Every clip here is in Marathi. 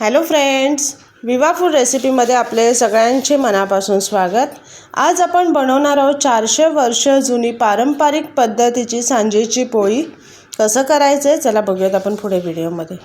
हॅलो फ्रेंड्स विवा फूड रेसिपीमध्ये आपले सगळ्यांचे मनापासून स्वागत. आज आपण बनवणार आहोत चारशे वर्ष जुनी पारंपरिक पद्धतीची सांजेची पोळी. कसं करायचं आहे चला बघूयात आपण पुढे व्हिडिओमध्ये.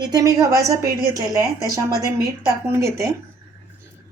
इथे मी गव्हाचं पीठ घेतलेलं आहे. त्याच्यामध्ये मीठ टाकून घेते.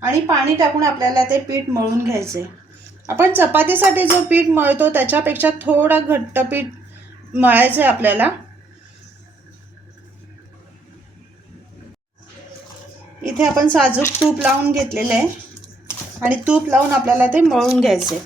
आणि पाणी टाकून आपल्याला ते पीठ मळून घ्यायचे आपण चपातीसाठी जो पीठ मळतो त्याच्यापेक्षा थोडा घट्ट पीठ मळायचं आहे आपल्याला. इथे आपण साजूक तूप लावून घेतलेलं आहे. आणि तूप लावून आपल्याला ते मळून घ्यायचे.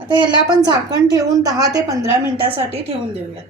आता ह्याला आपण झाकण ठेवून दहा ते पंधरा मिनटासाठी ठेवून देऊयात.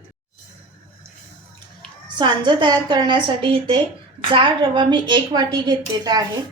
सांजं तयार करण्यासाठी इथे जाड रवा मी एक वाटी घेतलेला आहे.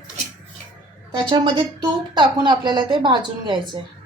त्याच्यामध्ये तूप टाकून आपल्याला ते भाजून घ्यायचं आहे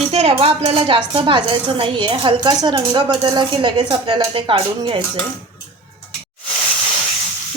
इथे रवा आपल्याला जास्त भाजायचं नाही आहे हलकासा रंग बदलला की लगेच आपल्याला ते काढून घ्यायचं आहे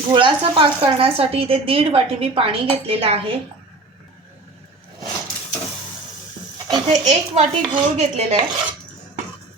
गुळाचा पाक करण्यासाठी इथे दीड वाटी मी पाणी घेतलेलं आहे. इथे एक वाटी गूळ घेतलेला आहे.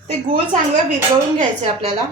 ते गूळ चांगलं विरघळून घ्यायचे आपल्याला.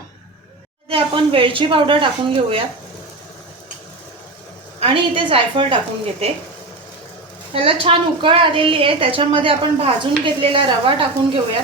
ते आपण वेलची पावडर टाकून घेऊयात. आणि इथे जायफळ टाकून घेते. ह्याला छान उकळ आलेली आहे. त्याच्यामध्ये आपण भाजून घेतलेला रवा टाकून घेऊयात.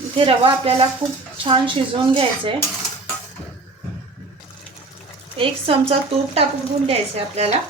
इथे रवा आपल्याला खूप छान शिजवून घ्यायचा आहे. एक चमचा तूप टाकून घेऊन घ्यायचे आपल्याला.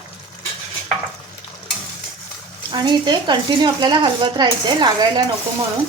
आणि इथे कंटिन्यू आपल्याला हलवत राहायचं लागायला नको म्हणून.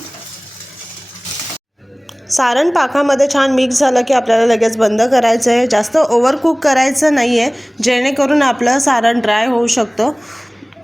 सारण पाकामध्ये छान मिक्स झालं की आपल्याला लगेच बंद करायचं आहे. जास्त ओव्हरकुक करायचं नाही आहे जेणेकरून आपलं सारण ड्राय होऊ शकतं.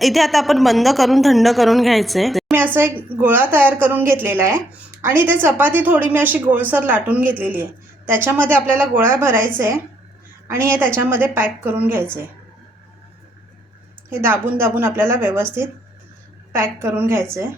इथे आता आपण बंद करून थंड करून घ्यायचं आहे मी असं एक गोळा तयार करून घेतलेला आहे आणि ते चपाती थोडी मी अशी गोळसर लाटून घेतलेली आहे. त्याच्यामध्ये आपल्याला गोळा भरायचं आहे आणि हे त्याच्यामध्ये पॅक करून घ्यायचं आहे हे दाबून दाबून आपल्याला व्यवस्थित पॅक करून घ्यायचं आहे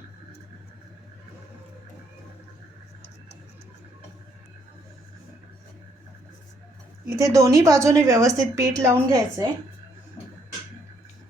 इथे दोन्ही बाजूने व्यवस्थित पीठ लावून घ्यायचं. आहे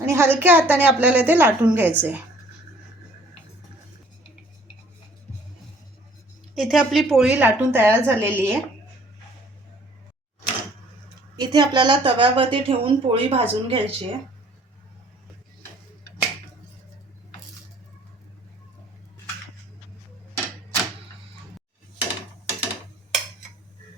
आणि हलक्या हाताने आपल्याला ते लाटून घ्यायचं. आहे इथे आपली पोळी लाटून तयार झालेली आहे. इथे आपल्याला तव्यावरती ठेवून पोळी भाजून घ्यायची आहे.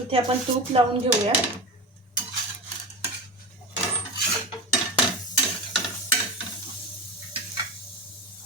इथे आपण तूप लावून घेऊया.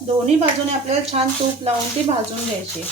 दोन्ही बाजूने आपल्याला छान तूप लावून ती भाजून घ्यायची.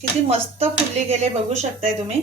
किती मस्त फुलले गेले बघू शकताय तुम्ही.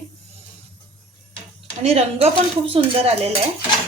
आणि रंग पण खूप सुंदर आलेला आहे.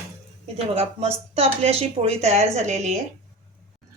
इथे बघा मस्त आपली अशी पोळी तयार झालेली आहे.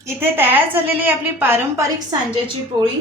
इथे तयार झालेली आपली पारंपरिक सांज्याची पोळी.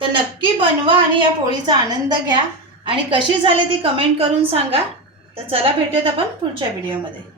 तर नक्की बनवा आणि या पोळीचा आनंद घ्या. आणि कशी झाली ती कमेंट करून सांगा. तर चला भेटूयात आपण पुढच्या व्हिडिओमध्ये